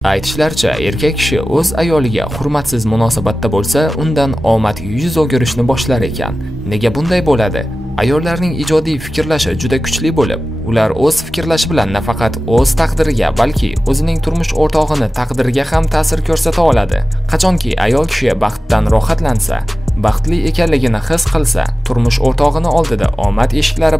Aytishlaricha, erkak kishi o'z ayoliga hurmatsiz munosabatda bo'lsa, undan omad yuz o'girishni boshlar ekan. Nega bunday bo'ladi? Ayollarning ijodiy fikrlashi juda kuchli bo'lib, ular o'z fikrlashi bilan nafaqat o'z taqdiriga, balki o'zining turmush o'rtog'ini taqdiriga ham ta'sir ko'rsata oladi. Qachonki ayol kishi baxtdan rohatlansa, baxtli ekanligini his qilsa, turmush o'rtog'ini oldida omad eshiklari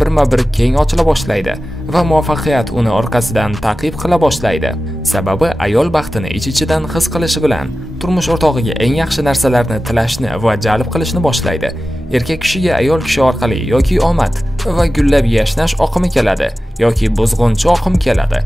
birma-bir keng ochila boshlaydi va muvaffaqiyat uni orqasidan ta'qib qila boshlaydi. Sababi ayol baxtini ich-ichidan his qilishi bilan turmush o'rtog'iga eng yaxshi narsalarni tilashni va jalb qilishni boshlaydi. Erkak kishiga ayol kishi orqali yoki omad va gullab yashnash oqimi keladi yoki buzg'unchi oqim keladi.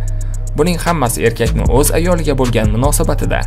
Buning hammasi erkakning o'z ayoliga bo'lgan munosabatida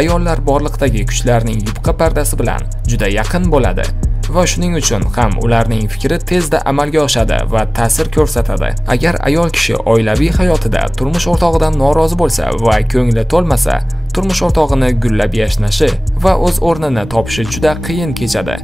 ayollar borliqdagi kuchlarning yupqa pardasi bilan juda yaqin bo'ladi va shuning uchun ham ularning fikri tezda amalga oshadi va ta'sir ko'rsatadi. Agar ayol kishi oilaviy hayotida turmush o'rtog'idan norozi bo'lsa va ko'ngli to'lmasa, turmush o'rtog'ini gullab yashnashi va o'z o'rnini topishi juda qiyin kechadi.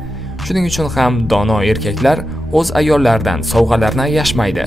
Shuning uchun ham dono erkaklar o'z ayollaridan sovg'alarni yashmaydi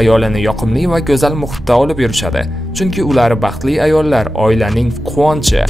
ayolini yoqimli va go'zal muhitda olib yurishadi chunki ular baxtli ayollar oilaning quvonchi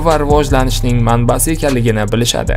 va rivojlanishning manbasi ekanligini bilishadi.